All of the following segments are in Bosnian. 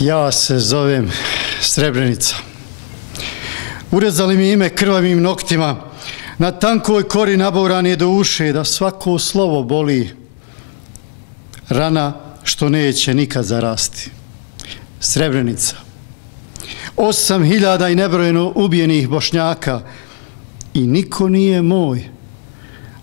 Ja se zovem Srebrenica. Urezali mi ime krvavim noktima, na tankoj kori naboran je do uše, da svako slovo boli. Rana što neće nikad zarasti. Srebrenica. Osam hiljada i nebrojeno ubijenih bošnjaka i niko nije moj,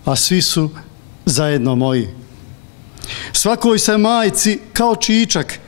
a svi su zajedno moji. Svakoj se majci kao čičak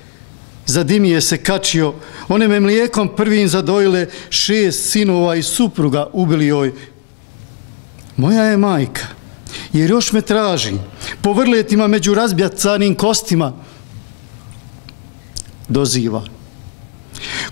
zadimije se kačio, one me mlijekom prvim zadojile šest sinova i supruga ubili joj. Moja je majka, jer još me traži, po vrletima među razbjacanim kostima, doziva.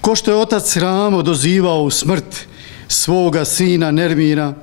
Ko što je otac Ramo dozivao u smrt svoga sina Nermira,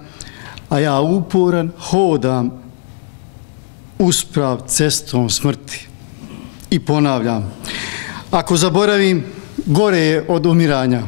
a ja uporan hodam usprav cestom smrti. I ponavljam, ako zaboravim, gore je od umiranja.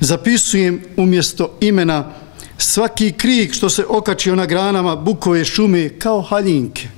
Zapisujem umjesto imena svaki krik što se okačio na granama bukove šume kao haljinke.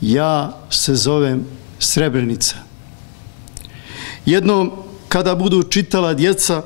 Ja se zovem Srebrenica. Jednom, kada budu čitala djeca,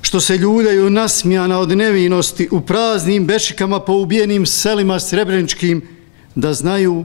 što se ljuljaju nasmijana od nevinosti u praznim bešikama po ubijenim selima srebreničkim, da znaju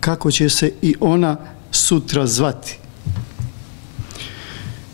kako će se i ona sutra zvati.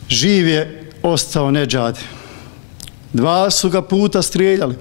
Živ je ostao neđad. Dva su ga puta strijeljali.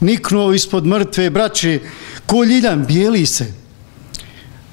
Niknuo ispod mrtve braće, ko ljiljan, bijeli se.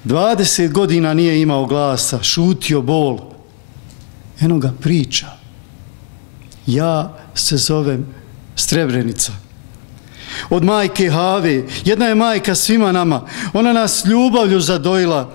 20 godina nije imao glasa, šutio bol. Eno ga priča. Ja se zovem Strebrenica od majke Have. Jedna je majka svima nama. Ona nas ljubavlju zadojila.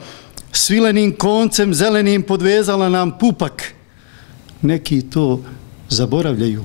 Svilenim koncem zelenim podvezala nam pupak. Neki to zaboravljaju.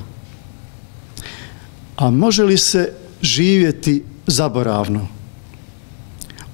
A može li se živjeti zaboravno?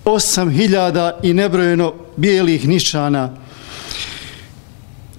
Osam hiljada i nebrojeno bijelih nišana.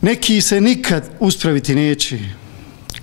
Neki se nikad uspraviti neće.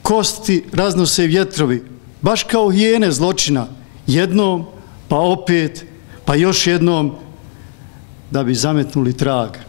Kosti raznose vjetrovi, baš kao hijene zločina, jednom, pa opet, pa još jednom, da bi zametnuli trag.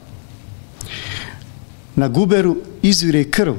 Na guberu izvire krv.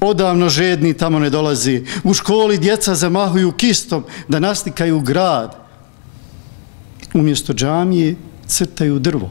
Odavno žedni tamo ne dolazi. U školi djeca zamahuju kistom da naslikaju grad. Umjesto džamije crtaju drvo.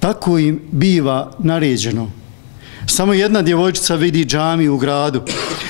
Tako im biva naređeno. Samo jedna djevojčica vidi džamiju u gradu.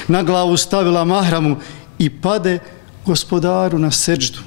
Na glavu stavila mahramu i pade gospodaru na seđdu.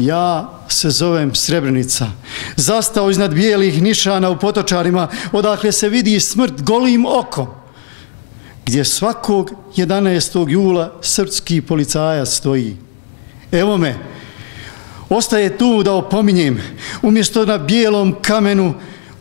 Ja se zovem Srebrenica. Zastao iznad bijelih nišana u potočarima, odakle se vidi smrt golim okom, gdje svakog 11. jula srpski policajac stoji. Evo me, ostaje tu da opominjem, umjesto na bijelom kamenu,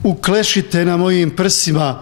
uklešite na mojim prsima,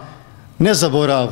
ne zaborav,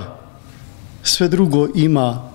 sve drugo ima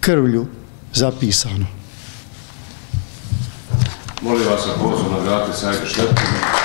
krvlju zapisano. Molim vas, na pozvamo, vrati sajte šlepima.